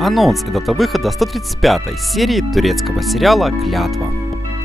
Анонс и дата выхода 135 серии турецкого сериала «Клятва».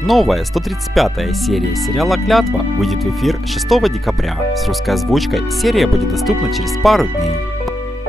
Новая 135 серия сериала «Клятва» выйдет в эфир 6 декабря. С русской озвучкой серия будет доступна через пару дней.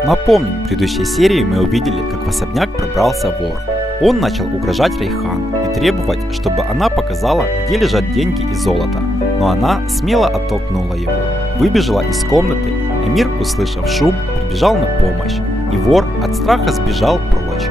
Напомним, в предыдущей серии мы увидели, как в особняк пробрался вор. Он начал угрожать Рейхан и требовать, чтобы она показала, где лежат деньги и золото, но она смело оттолкнула его. Выбежала из комнаты, Эмир, услышав шум, прибежал на помощь, и вор от страха сбежал прочь.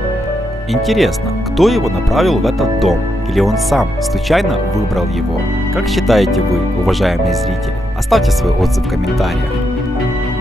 Интересно, кто его направил в этот дом? Или он сам случайно выбрал его? Как считаете вы, уважаемые зрители? Оставьте свой отзыв в комментариях.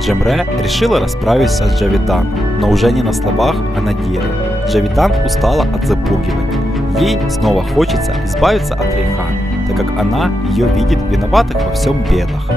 Джемре решила расправиться с Джавидан, но уже не на словах, а на деле. Джавидан устала от запугиваний. Ей снова хочется избавиться от Рейхан, так как она ее видит виноватых во всем бедах.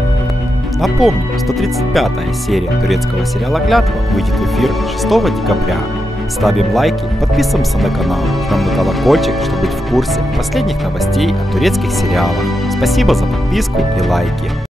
Напомню, 135 серия турецкого сериала «Клятва» выйдет в эфир 6 декабря. Ставим лайки, подписываемся на канал, жмем на колокольчик, чтобы быть в курсе последних новостей о турецких сериалах. Спасибо за подписку и лайки.